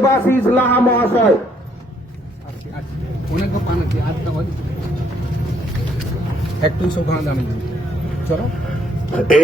লাহা মহাশয়।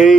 এই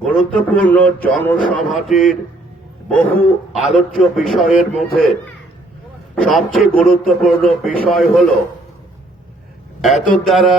গুরুত্বপূর্ণ জনসভাটির বহু আলোচ্য বিষয়ের মধ্যে সবচেয়ে গুরুত্বপূর্ণ বিষয় হল এত দ্বারা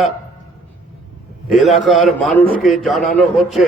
এলাকার মানুষকে জানানো হচ্ছে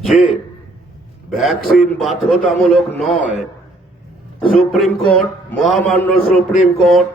যে ভ্যাকসিন বাধ্যতামূলক নয় সুপ্রিম কোর্ট, মহামান্য সুপ্রিম কোর্ট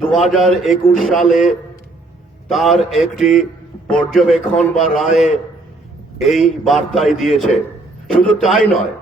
দু হাজার একুশ সালে তার একটি পর্যবেক্ষণ বা রায়ে এই বার্তায় দিয়েছে। শুধু তাই নয়,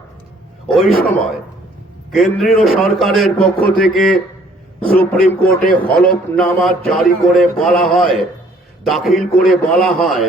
ওই সময় কেন্দ্রীয় সরকারের পক্ষ থেকে সুপ্রিম কোর্টে হলফনামা জারি করে বলা হয়, দাখিল করে বলা হয়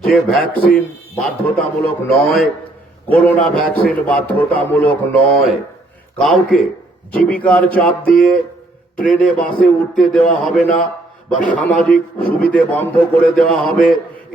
যে ভ্যাকসিন বাধ্যতামূলক নয়, করোনা ভ্যাকসিন বাধ্যতামূলক নয়। কাউকে জীবিকার চাপ দিয়ে ট্রেনে, বাসে উঠতে দেওয়া হবে না বা সামাজিক সুবিধে বন্ধ করে দেওয়া হবে,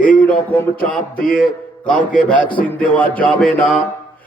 এই রকম চাপ দিয়ে কাউকে ভ্যাকসিন দেওয়া যাবে না।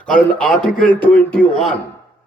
কারণ আর্টিকেল টোয়েন্টি ওয়ান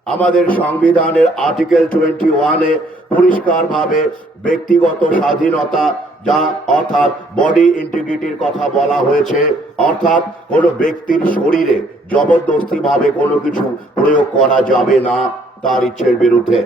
আমাদের সংবিধানের আর্টিকেল টোয়েন্টি ওয়ানে পরিষ্কারভাবে ব্যক্তিগত স্বাধীনতা যা অর্থাৎ বডি ইন্টিগ্রিটির কথা বলা হয়েছে, অর্থাৎ কোনো ব্যক্তির শরীরে জবরদস্তি ভাবে কোনো কিছু প্রয়োগ করা যাবে না তার ইচ্ছের বিরুদ্ধে।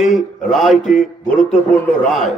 এই রায়টি গুরুত্বপূর্ণ রায়।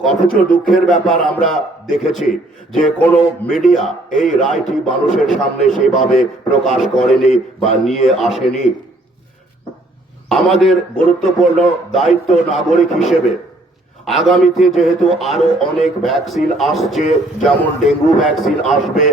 অথচ দুঃখের ব্যাপার আমরা দেখেছি যে কোনো মিডিয়া এই রায়টি মানুষের সামনে সেভাবে প্রকাশ করেনি বা নিয়ে আসেনি। আমাদের গুরুত্বপূর্ণ দায়িত্ব নাগরিক হিসেবে। আগামীতে যেহেতু আরও অনেক ভ্যাকসিন আসছে, যেমন ডেঙ্গু ভ্যাকসিন আসবে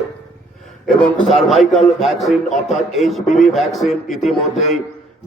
এবং সার্ভাইকাল ভ্যাকসিন অর্থাৎ এইচপিভি ভ্যাকসিন ইতিমধ্যেই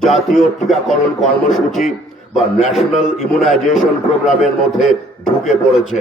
জাতীয় টিকাকরণ কর্মসূচি বা ন্যাশনাল ইমিউনাইজেশন প্রোগ্রামের মধ্যে ঢুকে পড়েছে।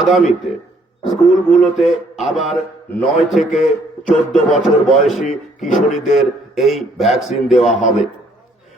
আগামীতে স্কুলগুলোতে আবার নয় থেকে চোদ্দ বছর বয়সী কিশোরীদের এই ভ্যাকসিন দেওয়া হবে।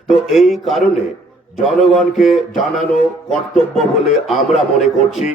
তো এই কারণে জনগণকে জানানো কর্তব্য বলে আমরা মনে করছি।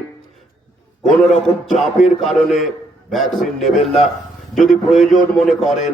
কোন রকম চাপের কারণে ভ্যাকসিন নেবেন না। যদি প্রয়োজন মনে করেন,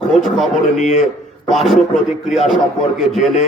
খোঁজ খবর নিয়ে পার্শ্ব প্রতিক্রিয়া সম্পর্কে জেনে,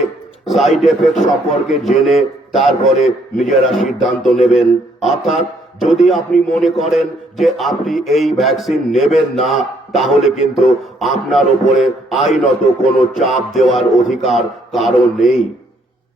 সাইড এফেক্ট সম্পর্কে জেনে, তারপরে নিজেরা সিদ্ধান্ত নেবেন। অর্থাৎ যদি আপনি মনে করেন যে আপনি এই ভ্যাকসিন নেবেন না, তাহলে কিন্তু আপনার উপরে আইনত কোনো চাপ দেওয়ার অধিকার কারও নেই।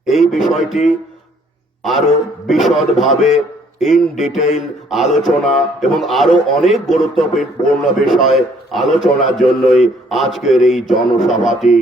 এই বিষয়টি আরও বিশদভাবে ইন ডিটেইল আলোচনা এবং আরও অনেক গুরুত্বপূর্ণ বিষয় আলোচনার জন্যই আজকের এই জনসভাটি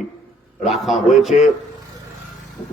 রাখা হয়েছে।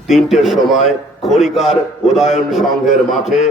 তিনটের সময় খরিকার উদয়ন সংঘের মাঠে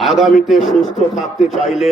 আগামীতে সুস্থ থাকতে চাইলে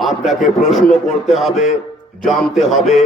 আপনাকে প্রশ্ন করতে হবে, জানতে হবে,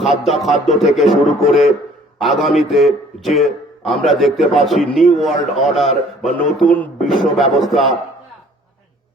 খাদ্যাখাদ্য থেকে শুরু করে আগামীতে যে আমরা দেখতে পাচ্ছি নিউ ওয়ার্ল্ড অর্ডার বা নতুন বিশ্ব ব্যবস্থা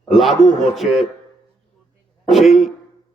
লাগু হচ্ছে, সেই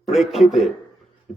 প্রেক্ষিতে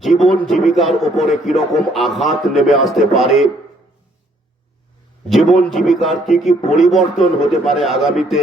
জীবন জীবিকার উপরে কীরকম আঘাত নেমে আসতে পারে, জীবন জীবিকার কি কি পরিবর্তন হতে পারে আগামীতে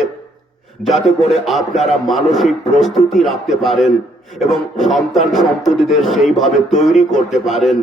যাতে করে আপনারা মানসিক প্রস্তুতি রাখতে পারেন এবং সন্তান সম্পত্তিদের সেইভাবে তৈরি করতে পারেন।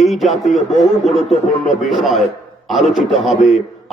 এই জাতীয় বহু গুরুত্বপূর্ণ বিষয় আলোচিত হবে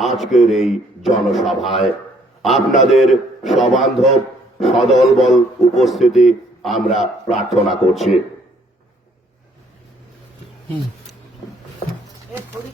আজকের এই জনসভায়। আপনাদের সবান্ধব সদল বল উপস্থিতি আমরা প্রার্থনা করছি।